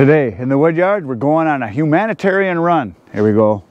Today in the woodyard, we're going on a humanitarian run. Here we go.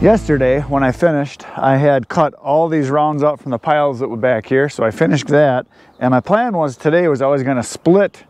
Yesterday, when I finished, I had cut all these rounds out from the piles that were back here, so I finished that. And my plan was today was I was gonna split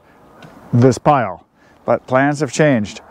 this pile, but plans have changed.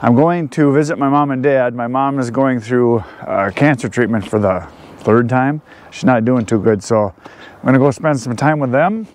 I'm going to visit my mom and dad. My mom is going through uh, cancer treatment for the third time. She's not doing too good, so I'm gonna go spend some time with them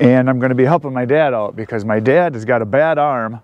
and I'm gonna be helping my dad out because my dad has got a bad arm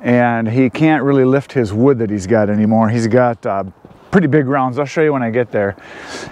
and he can't really lift his wood that he's got anymore. He's got uh, pretty big rounds. I'll show you when I get there.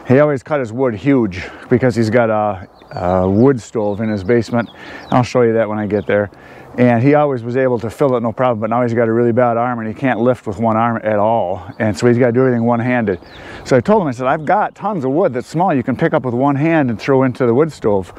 He always cut his wood huge because he's got a, a wood stove in his basement. I'll show you that when I get there. And he always was able to fill it no problem, but now he's got a really bad arm and he can't lift with one arm at all. And so he's got to do everything one-handed. So I told him, I said, I've got tons of wood that's small you can pick up with one hand and throw into the wood stove.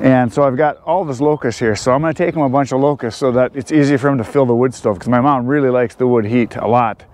And so I've got all this locust here. So I'm going to take him a bunch of locusts so that it's easy for him to fill the wood stove because my mom really likes the wood heat a lot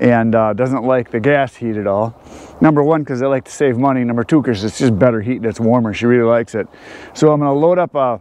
and uh, doesn't like the gas heat at all. Number one, because they like to save money. Number two, because it's just better heat and it's warmer. She really likes it. So I'm going to load up a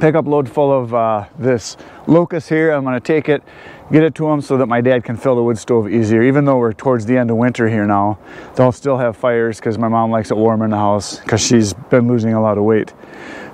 pickup load full of uh, this locust here. I'm going to take it, get it to them so that my dad can fill the wood stove easier. Even though we're towards the end of winter here now, they'll still have fires because my mom likes it warm in the house because she's been losing a lot of weight.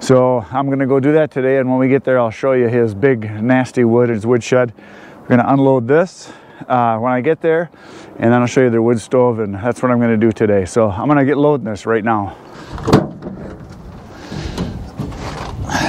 So I'm going to go do that today. And when we get there, I'll show you his big nasty wood, his wood shed. We're going to unload this uh, when I get there and then I'll show you their wood stove and that's what I'm going to do today. So I'm going to get loading this right now.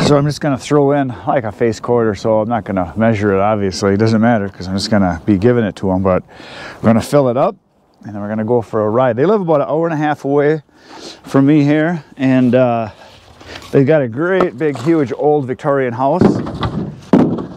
So I'm just to throw in like a face or so. I'm not going to measure it obviously. It doesn't matter because I'm just going to be giving it to them. But we're going to fill it up and then we're going to go for a ride. They live about an hour and a half away from me here and uh, they've got a great big huge old Victorian house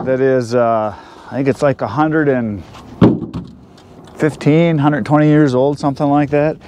that is uh, I think it's like 115, 120 years old, something like that.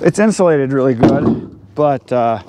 It's insulated really good, but uh,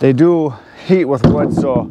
they do heat with wood, so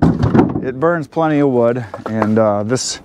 it burns plenty of wood. And uh, this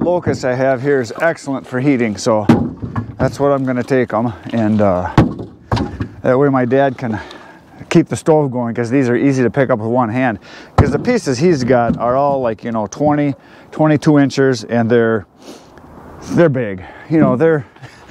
locust I have here is excellent for heating, so that's what I'm going to take them. And uh, that way my dad can keep the stove going because these are easy to pick up with one hand because the pieces he's got are all like you know 20 22 inches and they're they're big you know they're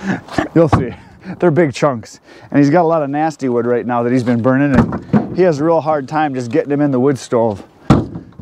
you'll see they're big chunks and he's got a lot of nasty wood right now that he's been burning and he has a real hard time just getting them in the wood stove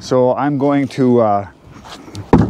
so I'm going to uh,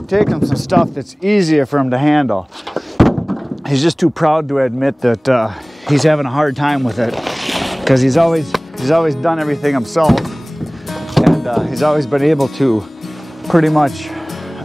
take him some stuff that's easier for him to handle. He's just too proud to admit that uh, he's having a hard time with it because he's always he's always done everything himself. And uh, he's always been able to pretty much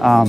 um,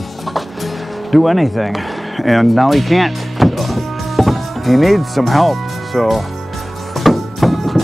do anything. And now he can't. So he needs some help. So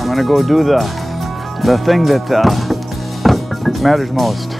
I'm gonna go do the the thing that uh, matters most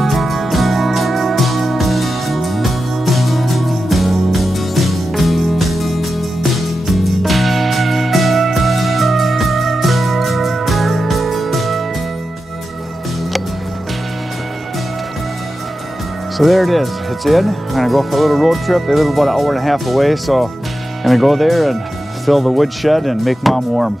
So there it is, it's in. I'm gonna go for a little road trip. They live about an hour and a half away, so I'm gonna go there and fill the woodshed and make mom warm.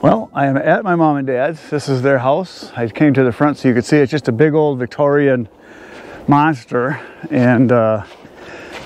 Well, I am at my mom and dad's. This is their house. I came to the front so you could see it's just a big old Victorian monster. And uh,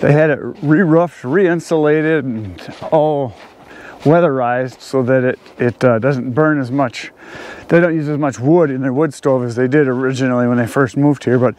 they had it re-roofed, re-insulated, and all weatherized so that it, it uh, doesn't burn as much. They don't use as much wood in their wood stove as they did originally when they first moved here, but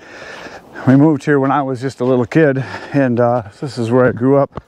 we moved here when I was just a little kid, and uh, this is where I grew up.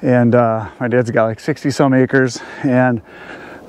And uh, my dad's got like 60 some acres, and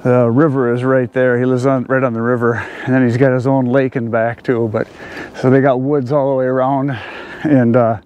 the river is right there. He lives on right on the river, and then he's got his own lake in back too. But so they got woods all the way around, and uh,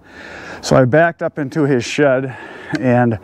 so I backed up into his shed, and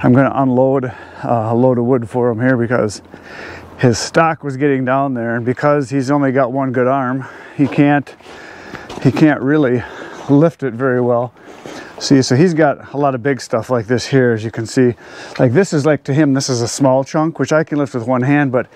I'm going to unload uh, a load of wood for him here because his stock was getting down there, and because he's only got one good arm, he can't he can't really lift it very well. See, so he's got a lot of big stuff like this here, as you can see. Like this is like, to him, this is a small chunk, which I can lift with one hand, but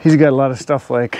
he's got a lot of stuff like,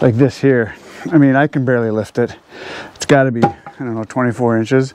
like this here. I mean, I can barely lift it. It's got to be, I don't know, 24 inches.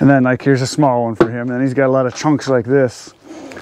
And then like here's a small one for him. And he's got a lot of chunks like this,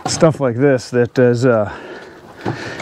stuff like this that is, uh,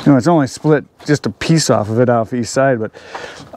you know, it's only split just a piece off of it off each side. But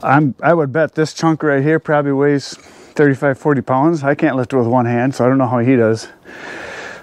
I'm, I would bet this chunk right here probably weighs 35, 40 pounds. I can't lift it with one hand, so I don't know how he does.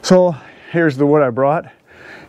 So here's the wood I brought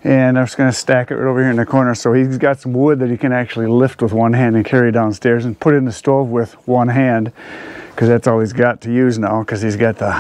and I'm just going to stack it right over here in the corner so he's got some wood that he can actually lift with one hand and carry downstairs and put in the stove with one hand because that's all he's got to use now because he's got the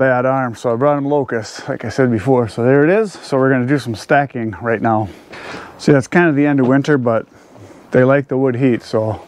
bad arm so I brought him locust like I said before so there it is so we're to do some stacking right now see that's kind of the end of winter but they like the wood heat so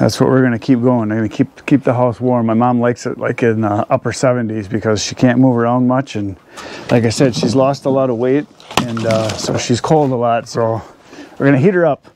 that's what we're to keep going. Going to keep keep the house warm. My mom likes it like in uh, upper 70s because she can't move around much, and like I said, she's lost a lot of weight, and uh, so she's cold a lot. So we're to heat her up.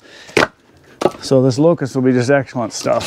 So this locust will be just excellent stuff,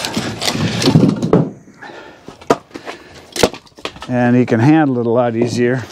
and he can handle it a lot easier.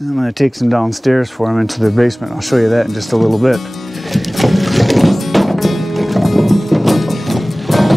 I'm going to take some downstairs for him into the basement. I'll show you that in just a little bit.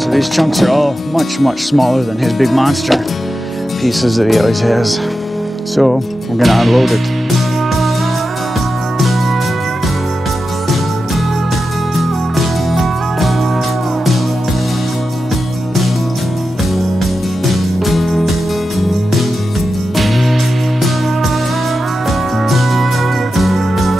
So these chunks are all much, much smaller than his big monster pieces that he always has. So we're going to unload it.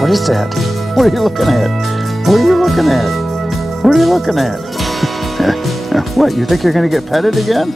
What is that? What are you looking at? What are you looking at? What are you looking at? what, you think you're going to get petted again?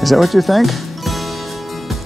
Is that what you think?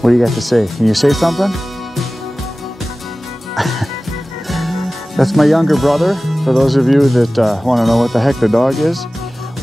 What do you got to say? Can you say something? That's my younger brother. For those of you that uh, want to know what the heck the dog is,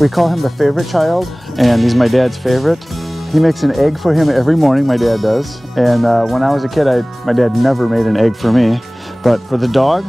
we call him the favorite child, and he's my dad's favorite. He makes an egg for him every morning, my dad does. And uh, when I was a kid, I, my dad never made an egg for me. But for the dog,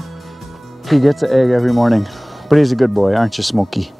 he gets an egg every morning. But he's a good boy, aren't you, Smokey?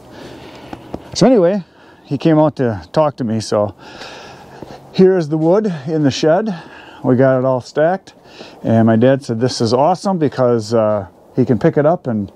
So anyway, he came out to talk to me. So here is the wood in the shed. We got it all stacked. And my dad said this is awesome because uh, he can pick it up and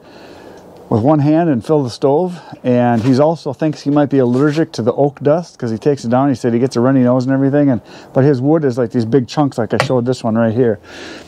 with one hand and fill the stove. And he also thinks he might be allergic to the oak dust because he takes it down. He said he gets a runny nose and everything. And but his wood is like these big chunks, like I showed this one right here,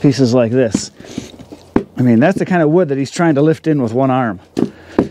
pieces like this. I mean, that's the kind of wood that he's trying to lift in with one arm.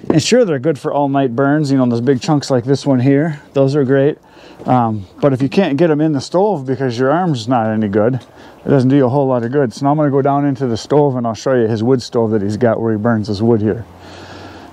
And sure, they're good for all night burns. You know, those big chunks like this one here, those are great. Um, but if you can't get them in the stove because your arm's not any good, it doesn't do you a whole lot of good. So now I'm going to go down into the stove and I'll show you his wood stove that he's got where he burns his wood here.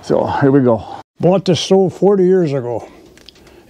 So here we go. Bought this stove 40 years ago.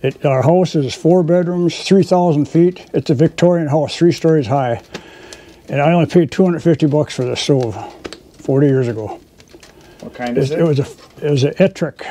It, our house is four bedrooms, 3,000 feet. It's a Victorian house, three stories high. And I only paid 250 bucks for this stove 40 years ago. What kind It, is it it? was a it was a Ettrick,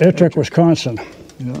Ettrick, Wisconsin, Yeah.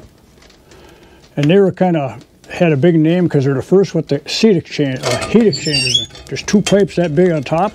and they were kind of had a big name because they're the first with the seat exchange, uh, heat exchangers. There's two pipes that big on top,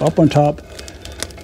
up on top.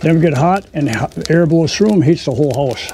Then we get hot and air blows through them, heats the whole house.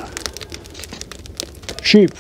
Cheap.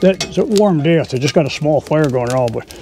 That, it's a warm day. They just got a small fire going around, but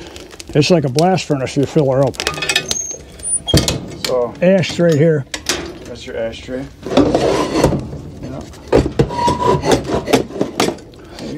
it's like a blast furnace you fill her up. So Ash right here. that's your ashtray.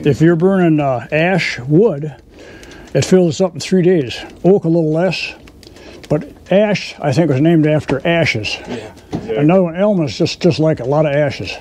If you're burning uh, ash wood, it fills up in three days. Oak a little less, but ash I think was named after ashes. Yeah. Another one, elm is just just like a lot of ashes.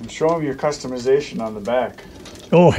And show him your customization on the back. Oh,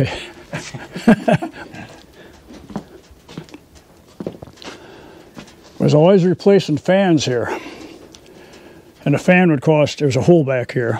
was always replacing fans here, and a fan would cost. There's a hole back here,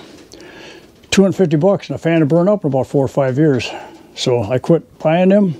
250 bucks, and a fan would burn up in about four or five years. So I quit buying them,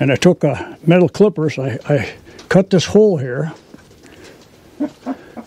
and I took a metal clippers. I, I cut this hole here.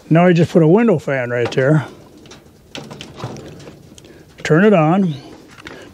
Now I just put a window fan right there. Turn it on,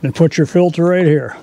and put your filter right here.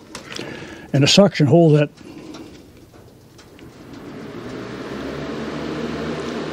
And the suction holds that.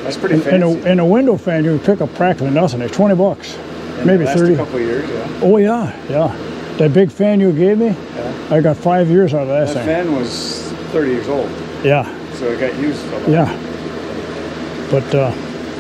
That's pretty And a, and a window fan, you can pick up practically nothing. They're 20 bucks. maybe 30. A couple years, yeah. Oh, yeah, yeah. That big fan you gave me. I got five years out of that, That thing. fan was 30 years old, Yeah, so it got used a while. yeah. But uh,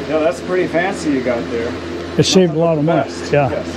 Yeah, that's pretty fancy you got there. it saved a lot of money. Yeah. Yes.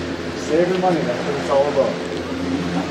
Saving money, that's what it's all about.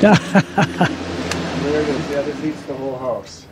there it is. Yeah, this heats the whole house.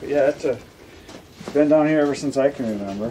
But yeah, it's a, been down here ever since I can remember.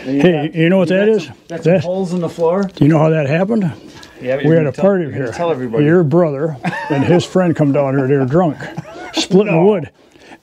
And Hey, you know what that that is? Some, got some That- holes in the floor. Do you know how that happened? Yeah, We had a tell- party here. Tell everybody. Your brother and his friend come down here. They were drunk, splitting No. wood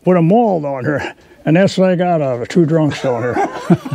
with a maul down here. And that's what I got out of it. Two drunks down here.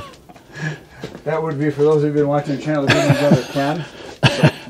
That would be for those who've been watching the channel. The brother Ken,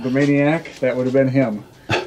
the maniac. That would have been him.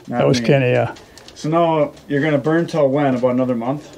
That was me. Kenny, yeah. So now uh, you're gonna burn till when? About another month?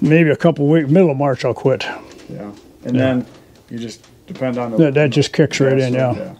Maybe a couple weeks, middle of March, I'll quit. Yeah. And then you just depend on the. That, that just kicks right in, so, yeah.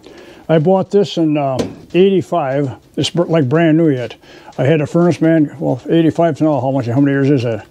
I bought this in uh, 85. It's like brand new yet. I had a furnace man, well, 85 now, how much, how many years is that?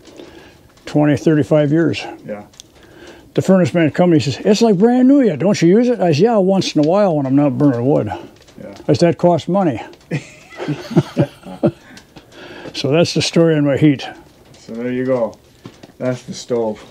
20, 35 years. Yeah. The furnace man come and he says, it's like brand new yet, don't you use it? I said, yeah, once in a while when I'm not burning wood. Yeah. I said, that costs money. so that's the story on my heat. So there you go. That's the stove.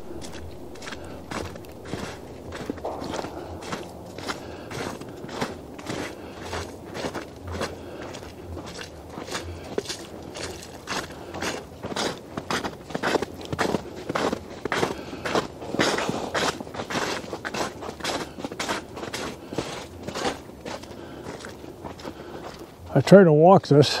Try to walk this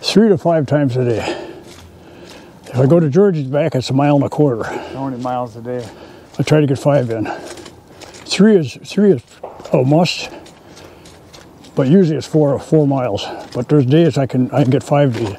three to five times a day. If I go to George's back, it's a mile and a quarter. How many miles a day? I try to get five in. Three is three is a must, but usually it's four four miles. But there's days I can I can get five days.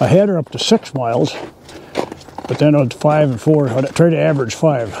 I had her up to six miles, but then on five and four, I try to average five.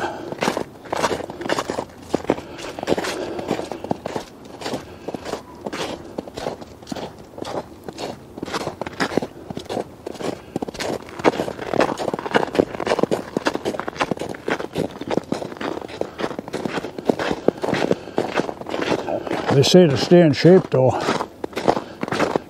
They say to stay in shape though,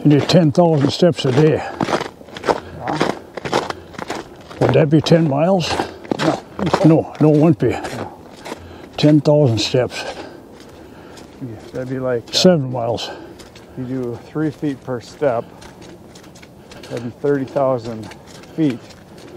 you need 10,000 steps a day. Would that be 10 miles? No. No, no, it wouldn't be. 10,000 steps, That'd be like uh, seven miles. you do three feet per step. That'd be 30,000 feet.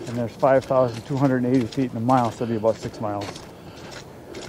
And there's 5,280 feet in a mile, so that'd be about six miles.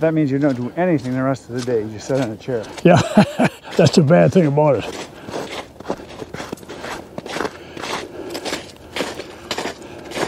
That means you don't do anything the rest of the day. You just sit in a chair. Yeah, that's the bad thing about it.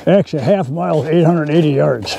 Actually, a half mile is 880 yards,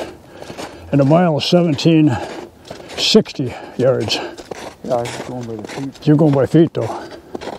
and a mile is 1760 yards. Yeah, I was just going by the feet. You're going by feet though.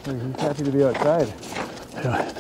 He's happy to be outside. Yeah.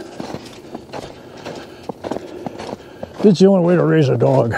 Is the only way to raise a dog.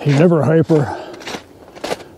He's never hyper,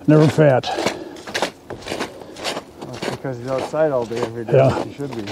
never fat. That's because he's outside all day every day. Yeah. He should be.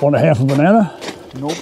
Want a half a banana? Nope.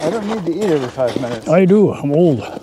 I don't need to eat every five minutes. I do. I'm old.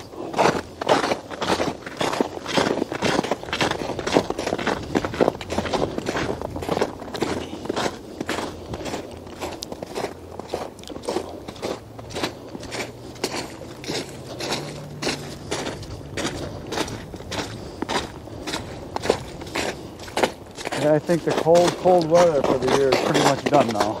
Think the cold, cold weather for the year is pretty much done now.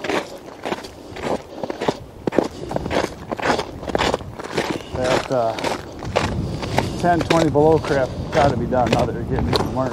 That uh, 10, 20 below crap got to be done now that they're getting even worse.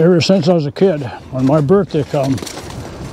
Ever since I was a kid, when my birthday come,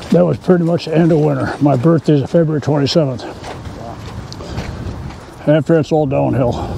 that was pretty much the end of winter. My birthday is February 27th. After it's all downhill.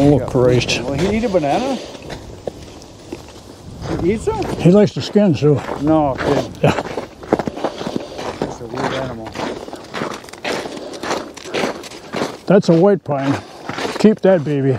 Oh, Christ. Will he eat a banana? He eats them? He likes the skin, too. No, kid. Yeah. It's a weird animal. That's a white pine. Keep that baby.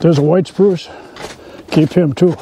There's a white spruce. Keep him too.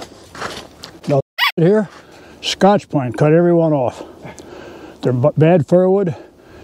Now here, Scotch pine. Cut every one off. They're bad firewood.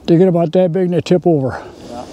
They get about that big and they tip over. Yeah.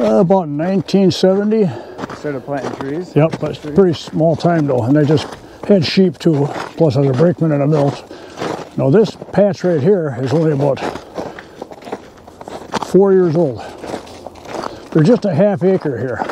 Uh, about 1970. Started planting trees. Yep, but it's pretty small time though. And I just had sheep too. Plus I was a brakeman in a mill. Now this patch right here is only about four years old. There's just a half acre here.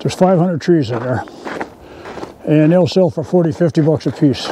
There's 500 trees in there. And they'll sell for 40, 50 bucks a piece.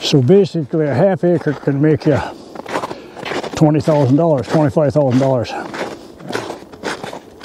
So basically a half acre can make you $20,000, $25,000.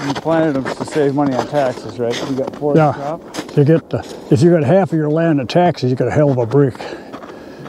You planted them to save money on taxes, right? You got four Yeah. crop. You get the, if you got half of your land in taxes, you got a hell of a break.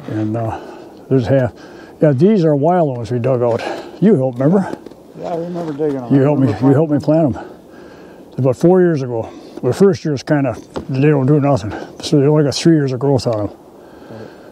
And uh, there's half. Yeah, these are wild ones we dug out. You helped, remember? Yeah, I remember digging them. You I helped me. You helped me plant them. About four years ago. The first year is kind of they don't do nothing, so they only got three years of growth on them.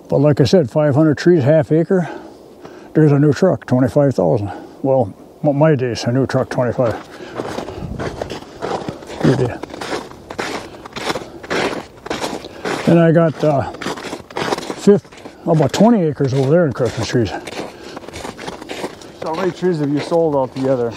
But like I said, 500 trees, half acre. There's a new truck, 25,000. Well, my days, a new truck, 25. Day. And I got uh, fifth, about 20 acres over there in Christmas trees. So how many trees have you sold altogether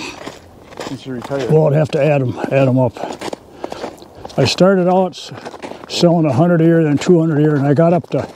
since you retired? Well, I'd have to add them, add them up. I started out selling 100 a year, then 200 a year, and I got up to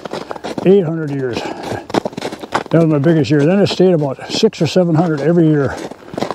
800 years. That was my biggest year. Then it stayed about six or 700 every year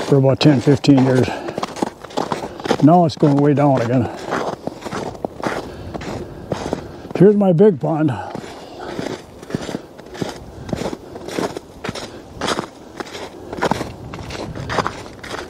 for about 10, 15 years. Now it's going way down again. Here's my big pond.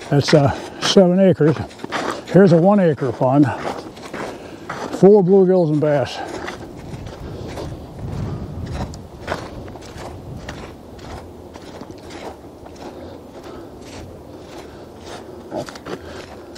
That's uh, seven acres. Here's a one acre pond full of bluegills and bass.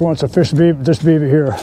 Wants to fish baby, this baby here.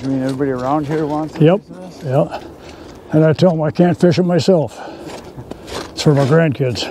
You mean everybody around here wants a Yep. Yeah. And I tell them I can't fish it myself. It's for my grandkids.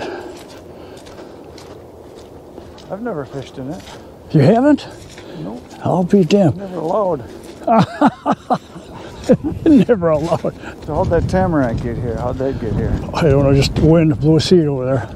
I've never fished in it. You haven't? Nope. I'll be damned. Never allowed. Never allowed. So how'd that tamarack get here? How'd that get here? I don't know, just wind blew a seed over there.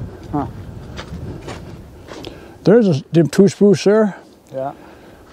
There's a them two spruce there. Yeah.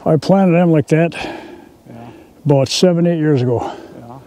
I planted them like that Yeah. about seven, eight years ago. Yeah.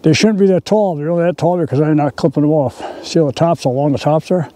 They shouldn't be that tall. They're only that tall because I'm not clipping them off. See how the tops, along the tops are?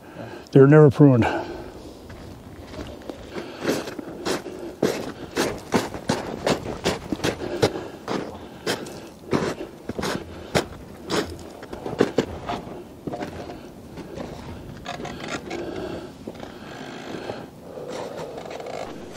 They're never pruned.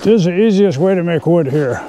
This is the easiest way to make wood here.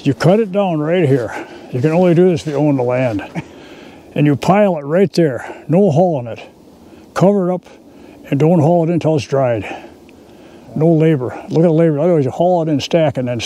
You cut it down right here. You can only do this if you own the land. And you pile it right there. No hauling it. Cover it up and don't haul it until it's dried. No labor. Look at the labor. Otherwise, you haul it in stack and then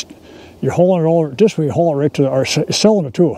you're hauling it all. This way, you haul it right to the, or selling it too.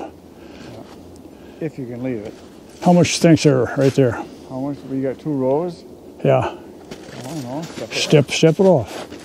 If you can leave it. How much stinks there right there? How much? We got two rows. Yeah. I don't know. Step step it off.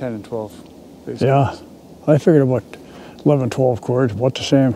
10 and 12. basically. Yeah. I figured about 11, 12 cords, about the same.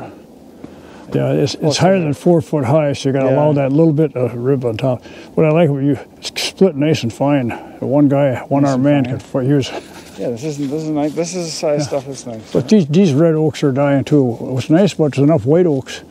Yeah, it's, it's higher than four foot high, so you got to Yeah. allow that little bit of rib on top. What I like when you split nice and fine. One guy, one arm man fine. can use. Yeah, this isn't this is nice. This is the size stuff that's nice. But these these red oaks are dying too. What's nice about there's enough white oaks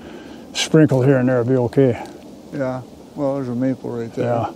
sprinkled here and there will be okay. Yeah. Well, there's a maple right there. Yeah.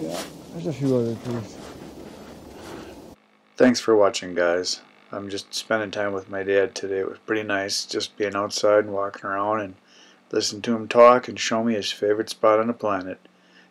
Yeah. There's a few other trees. Thanks for watching, guys. I'm just spending time with my dad today. It was pretty nice just being outside and walking around and listening to him talk and show me his favorite spot on the planet.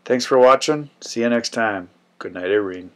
Thanks for watching. See you next time. Good night, Irene.